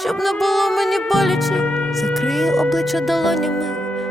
щоб не було мені боляче, закрию обличчя долонями,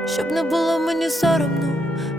щоб не було мені соромно,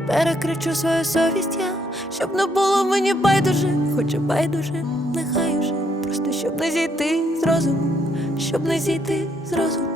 перекричу свою совість я, щоб не було мені байдуже, хоч і байдуже, нехай уже, просто щоб не зійти з розуму, щоб не зійти з розуму.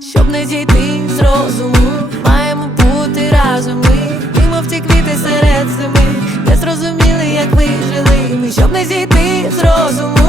Щоб не зійти з розуму, маємо бути разом ми, ми мов ті квіти серед зими, не зрозуміли, як ви жили. Ми, щоб не зійти з розуму,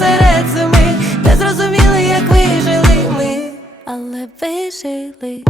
ті квіти серед зими, не зрозуміли, як ви жили ми, але ви жили.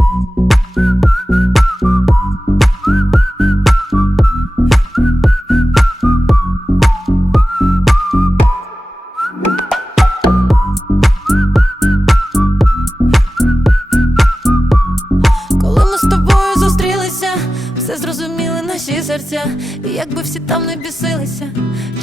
Коли ми з тобою зустрілися, все зрозуміли наші серця, і якби всі там не бісилися,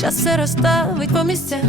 час все розставить по місцях,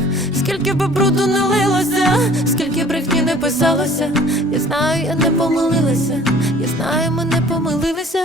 скільки би бруду не лилося, скільки брехні не писалося, я знаю, я не помилилася, я знаю, ми не помилилися,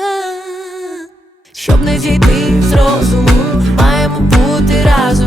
щоб не зійти з розуму, маємо бути разом.